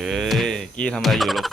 อ้ยกี้ทำอะไรอยู่ลูก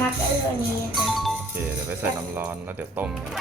มักกะโรนีค่ะโอเคเดี๋ยวไปใส่น้ำร้อนแล้วเดี๋ยวต้มกัน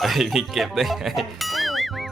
เอ้ยพี่เก็บได้ไง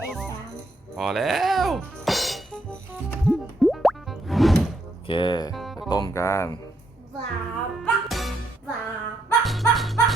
ไอ้สามพอแล้วโอเคไปต้มกันว้าวปักว้าวปักปักปัก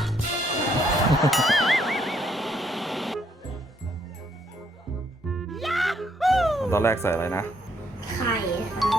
ตอนแรกใส่อะไรนะไข่ค่ะ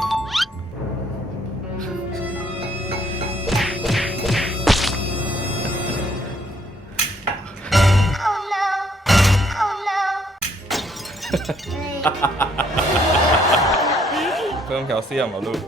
เพิ่มแคลเซียมเหรอลูก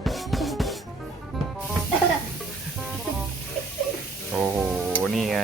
โอ้โห นี่ไง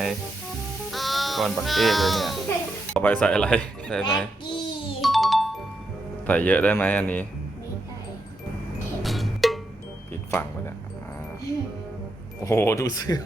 ก้อนบักเอกเลยเนี่ยต่อไปใส่อะไร ได้ไหม ใส่เยอะได้ไหมอันนี้ไม่ได้ผิดฝั่งวะเนี่ยอ่าโอ้โห ดูเสื้อ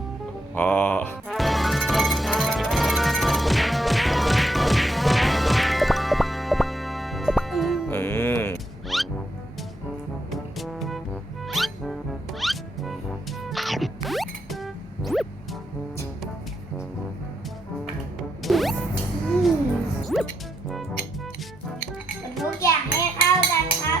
ทุกอย่างให้เข้ากันครับ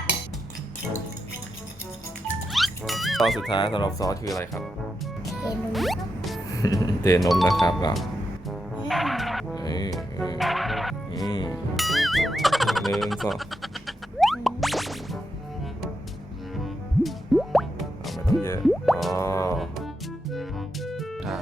ตอนสุดท้ายสำหรับซอสคืออะไรครับเอ็นนเทนมนะครับเราเอ้ยเอ้ยอืมหนึ่งสองเอาไม่ต้องเยอะพออ่า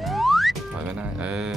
ปล่อยไว้ได้เออ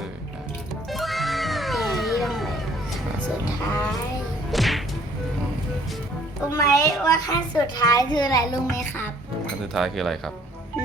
รู้ไหมว่าขั้นสุดท้ายคืออะไรรู้ไหมครับ ขั้นสุดท้ายคืออะไรครับ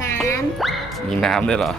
น้มีน้ำด้วยเหรอ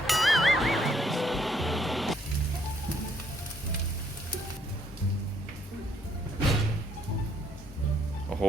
โอ้โห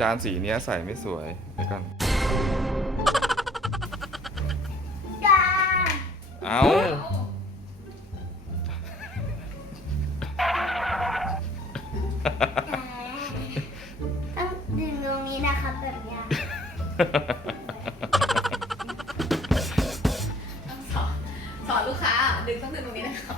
จานสีเนี้ยใส่ไม่สวยเดี๋ยวกัน ต้องดึงตรงนี้นะครับแบบเนี้ยต้องสอนสอนลูกค้าดึงต้องดึงตรงนี้นะครับ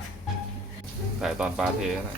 ใส่ตอนปลาเทนะ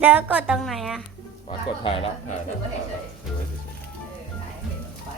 เดี๋ยวกดตรงไหนอะปลากดถ่ายแล้วถ่ายแล้วถือไว้เฉยถือไว้เฉยเออถ่ายให้เห็นขวา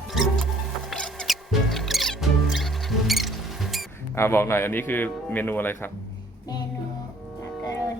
ๆอ่าบอกหน่อยอันนี้คือเมนูอะไรครับเมนูมั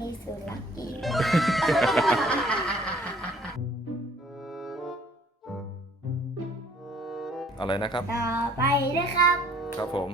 กกะโรนีสูตรลักกี้อะไรนะครับ ต่อไปนะครับ ครับผม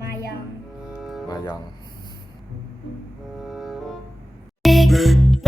มายองมายอง Big